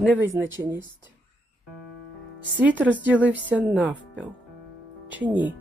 Невизначеність. Світ розділився навпіл. Чи ні?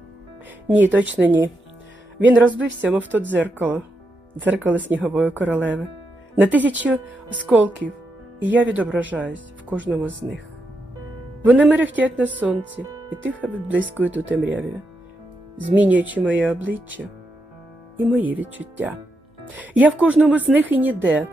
Ні, точно ні. Він розбився, мов то дзеркало, дзеркало снігової королеви, на тисячі осколків, і я відображаюсь в кожному з них. Вони мерехтять на сонці і тихо відблискують у темряві, змінюючи моє обличчя і мої відчуття. Я в кожному з них і ніде.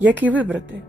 Як і вибрати?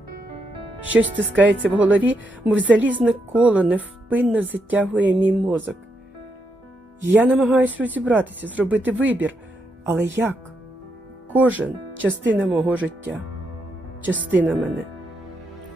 Щось стискається в голові, мов залізне коло невпинно затягує мій мозок. Я намагаюся розібратися, зробити вибір, але як? Кожен частина мого життя, частина мене.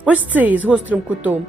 Ось цей з гострим кутом.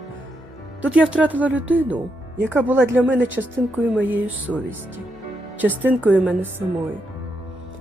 Тут я втратила людину, яка була для мене частинкою моєї совісті, частинкою мене самої.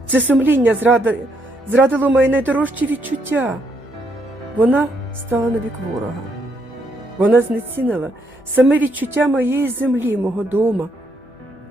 Це сумління зрадило мої найдорожчі відчуття. Вона стала на бік ворога. Вона знецінила саме відчуття моєї землі, мого дома,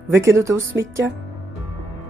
викинута у сміття.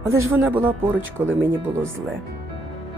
Але ж вона була поруч, коли мені було зле,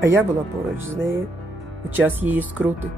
а я була поруч з нею у час її скрути.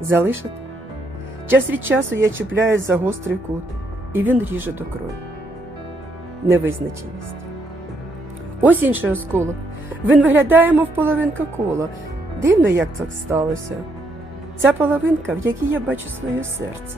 Залишити? Час від часу я чіпляюсь за гострий кут, і він ріже до крові. Невизначеність. Ось інший осколок. Він виглядає, мов половинка кола. Дивно, як так сталося. Ця половинка, в якій я бачу своє серце.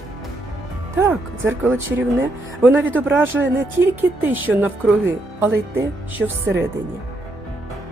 Так, дзеркало чарівне, воно відображує не тільки те, що навкруги, але й те, що всередині.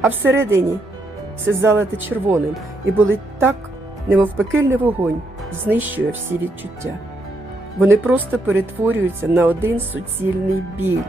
А всередині все залите червоним і болить так, немов пекельний вогонь, знищує всі відчуття. Вони просто перетворюються на один суцільний біль.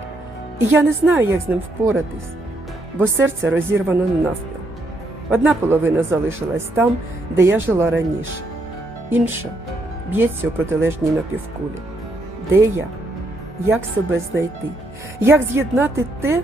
І я не знаю, як з ним впоратись, бо серце розірвано навпіл. Одна половина залишилась там, де я жила раніше, інша б'ється у протилежній напівкулі. Де я? Як себе знайти? Як з'єднати те,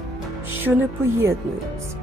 що не поєднується?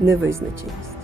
Невизначеність.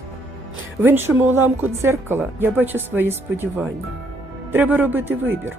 В іншому уламку дзеркала я бачу свої сподівання. Треба робити вибір.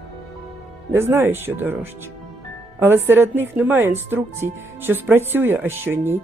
Не знаю, що дорожче. Але серед них немає інструкцій, що спрацює, а що ні.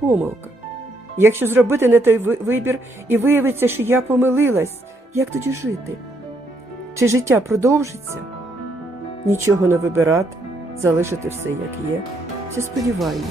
Помилка. Якщо зробити не той вибір і виявиться, що я помилилась, як тоді жити? Чи життя продовжиться? Нічого не вибирати, залишити все як є. Це сподівання.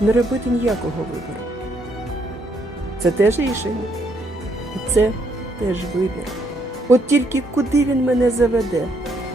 Не робити ніякого вибору. Це теж рішення. І це теж вибір. От тільки куди він мене заведе?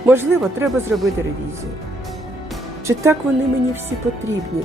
Можливо, треба зробити ревізію. Чи так вони мені всі потрібні?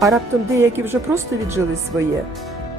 А раптом деякі вже просто віджили своє?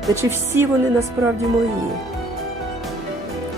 Та чи всі вони насправді мої?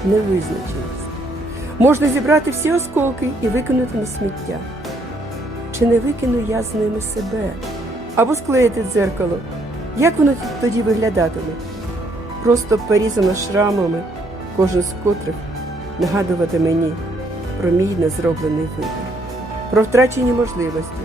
Невизначеність. Можна зібрати всі осколки і викинути на сміття. Чи не викину я з ними себе? Або склеїти дзеркало? Як воно тоді виглядатиме? Просто порізано шрамами, кожен з котрих нагадувати мені про мій незроблений вибір, про втрачені можливості,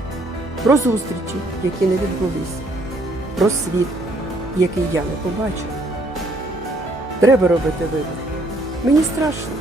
про зустрічі, які не відбулись, про світ, який я не побачив. Треба робити вибір. Мені страшно.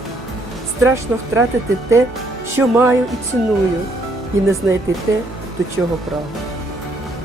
Страшно втратити те, що маю і ціную, і не знайти те, до чого прагну.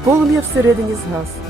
Полум'я всередині згасло,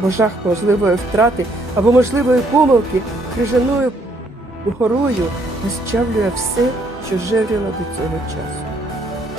бо жах можливої втрати або можливої помилки крижаною горою розчавлює все, що жевріло до цього часу.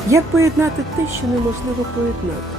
Як поєднати те, що неможливо поєднати?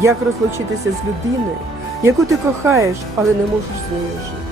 Як розлучитися з людиною, яку ти кохаєш, але не можеш з нею жити?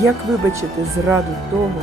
Як вибачити зраду того,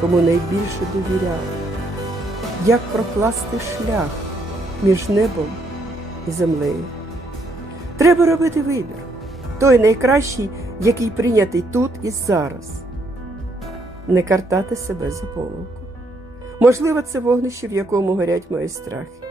кому найбільше довіряв? Як прокласти шлях між небом і землею? Треба робити вибір, той найкращий, який прийнятий тут і зараз. Не картати себе за помилку. Можливо, це вогнище, в якому горять мої страхи.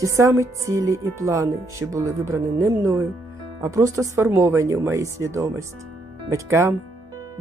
Ті самі цілі і плани, що були вибрані не мною, а просто сформовані в моїй свідомості батьками,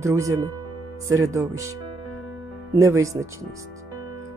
друзями, середовищем. Невизначеність,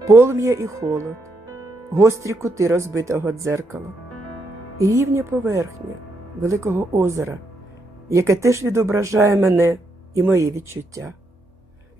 полум'я і холод, гострі кути розбитого дзеркала, і рівня поверхня великого озера, яке теж відображає мене і мої відчуття,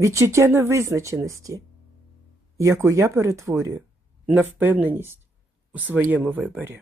відчуття невизначеності, яку я перетворюю на впевненість у своєму виборі.